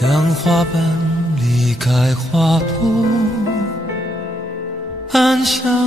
当花瓣离开花朵，暗香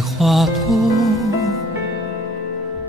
花朵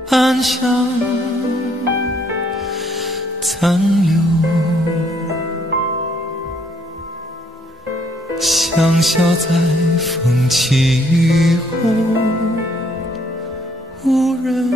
暗香残留香消在风起雨后无人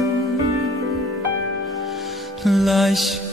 来修。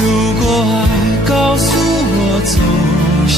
如果爱告诉我走下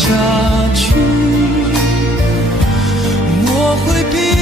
去 would be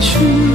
去。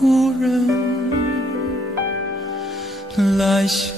无人来想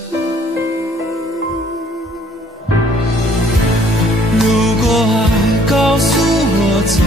如果爱告诉我走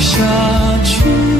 下去。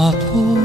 划破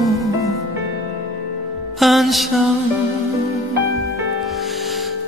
暗香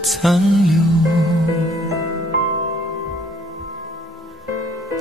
残留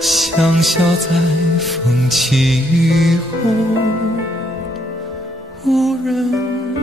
香消在风起雨后无人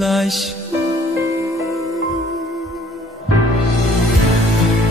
来嗅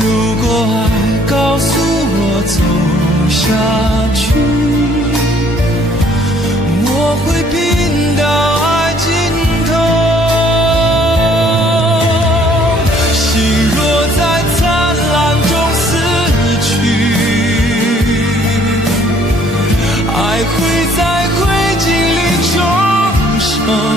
如果爱告诉我走下去 would be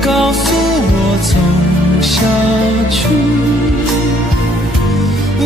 告诉我走下去，我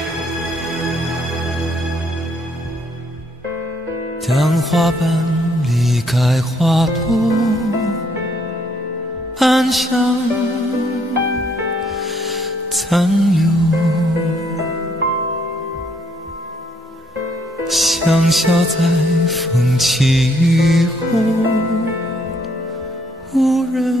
人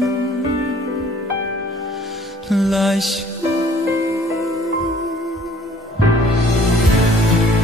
来修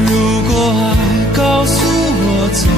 如果爱告诉我走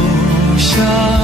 下